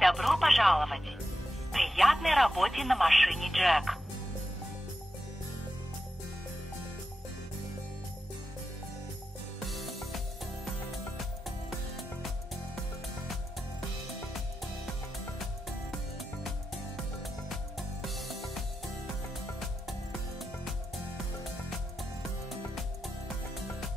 Добро пожаловать! Приятной работе на машине Джек!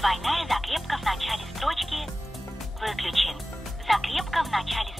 Двойная закрепка в начале строчки выключен. Закрепка в начале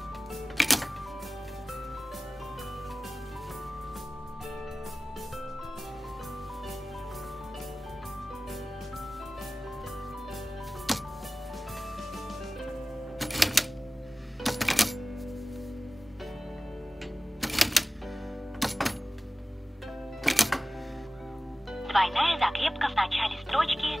Двойная закрепка в начале строчки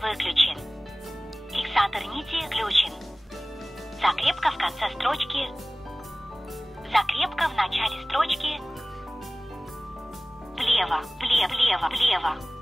выключен. Фиксатор нити включен. Закрепка в конце строчки. Закрепка в начале строчки. Влево, влево, влево, влево.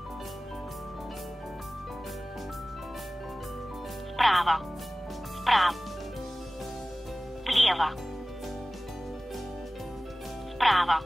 Вправо, вправо. Влево. Вправо.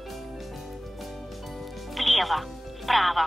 Влево, вправо.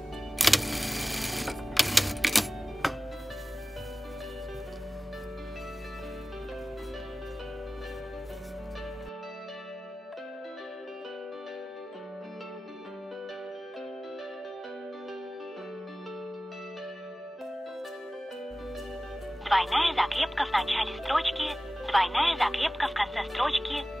Двойная закрепка в начале строчки, двойная закрепка в конце строчки.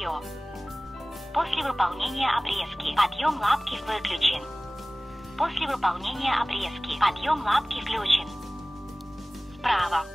Шитье. После выполнения обрезки подъем лапки выключен. После выполнения обрезки подъем лапки включен. Вправо.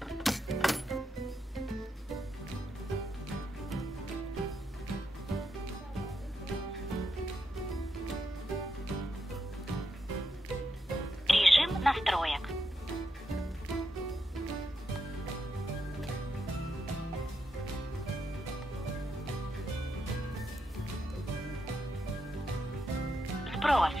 próximo.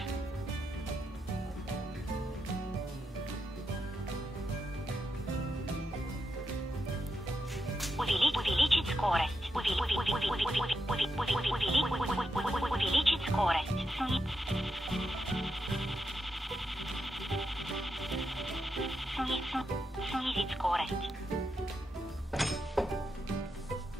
Увеличить скорость. Увеличить скорость. Снизить скорость.